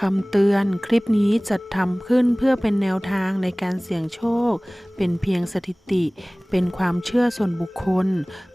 คำเตือนคลิปนี้จัดทำขึ้นเพื่อเป็นแนวทางในการเสี่ยงโชค เป็นเพียงสถิติ เป็นความเชื่อส่วนบุคคล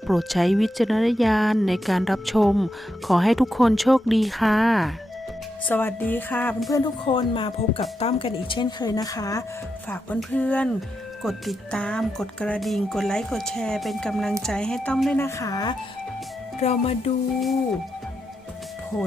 โปรดใช้วิจารณญาณในการรับชม ขอให้ทุกคนโชคดีค่ะ สวัสดีค่ะเพื่อนๆทุกคนมาพบกับต้อมกันอีกเช่นเคยนะคะ ฝากเพื่อนๆกดติดตาม กดกระดิ่ง กดไลค์กดแชร์ เป็นกำลังใจให้ต้อมด้วยนะคะ เรามาดู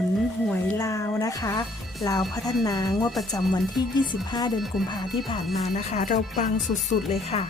ลหวยลาวนะคะลาวพัฒนางวดประจำวันที่ 25 เดือนกุมภาที่ผ่านมานะคะ เราปังสุดๆเลยค่ะ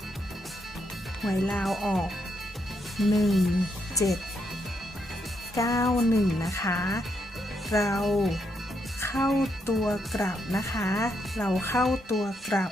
หวยลาวออก 1 7 9 1 นะคะ เราเข้าตัวกลับนะคะ เราเข้าตัวกลับ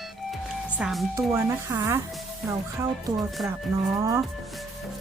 3 ตัวนะคะ เราเข้าตัวกลับเนาะ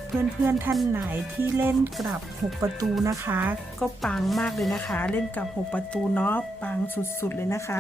เพื่อนๆท่านไหนที่เล่นกลับ 6 ประตูนะคะ ก็ปังมากเลยนะคะ เล่นกลับ 6 ประตูเนาะปังสุดๆเลยนะคะ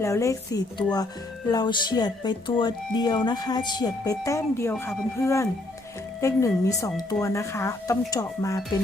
แล้วเลข 4 ตัว เราเฉียดไปตัวเดียวนะคะเฉียดไปแต้มเดียวค่ะเพื่อนๆเลข 1 มี 2 ตัวนะคะ ต้องเจาะมาเป็น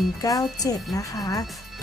0197 นะคะ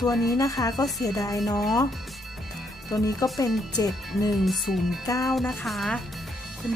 ตัวนี้นะคะก็เสียดายเนาะ ตัวนี้ก็เป็น 7109 นะคะ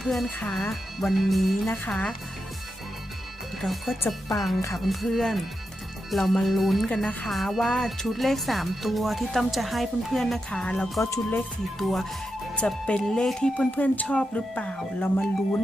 เพื่อนๆคะวันนี้นะคะ เราก็จะปังค่ะเพื่อนๆ เรามาลุ้นกันนะคะว่าชุดเลข 3 ตัวที่ต้อมจะให้เพื่อนๆนะคะแล้วก็ชุดเลข 4 ตัว จะเป็นเลขที่เพื่อนๆชอบหรือเปล่า เรามาลุ้น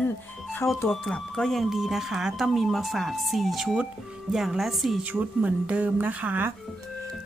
เข้าตัวกลับก็ยังดีนะคะ ต้องมีมาฝาก 4 ชุด อย่างละ 4 ชุดเหมือนเดิมนะคะ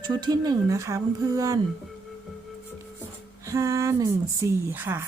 ชุดที่ 1 นะคะเพื่อนๆ514 ค่ะ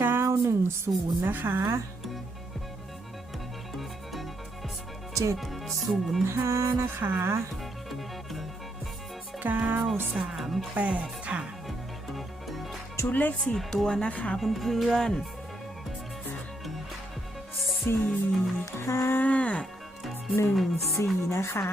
910 นะคะ 705 นะคะ 938 ค่ะ ชุดเลข 4 ตัวนะคะเพื่อนๆ4 5 1 4นะคะ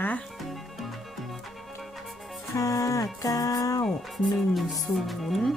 5 9 1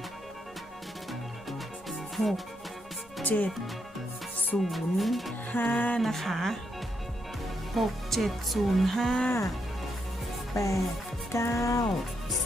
0หกเจ็ดศูนย์ห้านะคะหกเจ็ดศูนย์หกา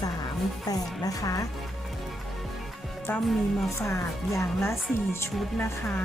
สามแปดนะคะต้องมีมาฝากอย่างละสี่ชุดนะคะ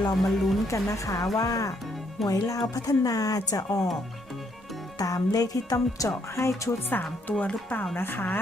เรามาลุ้นกันนะคะว่า หวยลาวพัฒนาจะออก ตามเลขที่ต้องเจาะให้ชุด 3 ตัวหรือเปล่านะคะ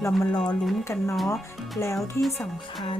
เรามารอลุ้นกันเนาะ แล้วที่สำคัญ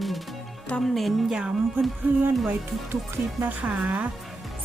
ต้องเน้นย้ำเพื่อนๆไว้ทุกๆคลิปนะคะ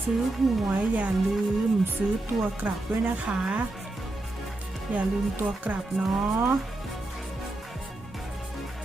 ซื้อหวยอย่าลืมซื้อตัวกลับด้วยนะคะ อย่าลืมตัวกลับเนาะ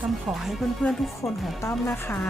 ต้อมขอให้เพื่อนๆทุกคนของต้อมนะคะ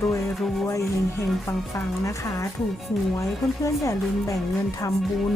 รวยรวยเฮงเฮงปังปังนะคะ ถูกหวยเพื่อนๆอย่าลืมแบ่งเงินทำบุญ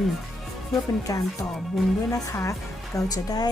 เพื่อเป็นการต่อบุญด้วยนะคะ เราจะได้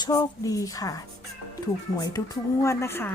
โชคดีค่ะ ถูกหวยทุกๆงวดนะคะ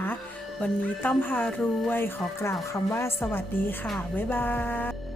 วันนี้ต้อมพารวยขอกล่าวคำว่าสวัสดีค่ะ บ๊ายบาย